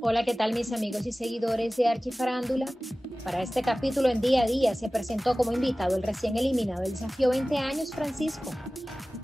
Hola, ¿qué tal mis amigos y seguidores de Archifarándula? Para este capítulo en día a día se presentó como invitado el recién eliminado del desafío 20 años Francisco.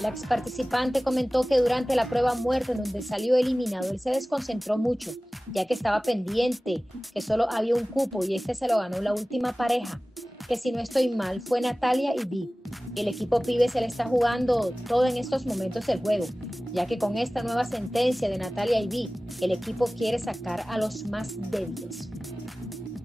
La ex participante comentó que durante la prueba muerta en donde salió eliminado él se desconcentró mucho, ya que estaba pendiente, que solo había un cupo y este se lo ganó la última pareja, que si no estoy mal fue Natalia y Vi. El equipo Pibe se le está jugando todo en estos momentos del juego, ya que con esta nueva sentencia de Natalia y Vi, el equipo quiere sacar a los más débiles.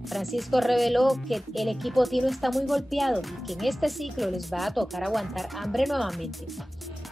Francisco reveló que el equipo Tino está muy golpeado y que en este ciclo les va a tocar aguantar hambre nuevamente.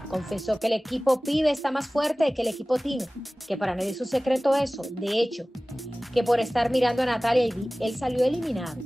Confesó que el equipo Pibe está más fuerte que el equipo Tino, que para nadie es un secreto eso. De hecho, que por estar mirando a Natalia y Vi, él salió eliminado.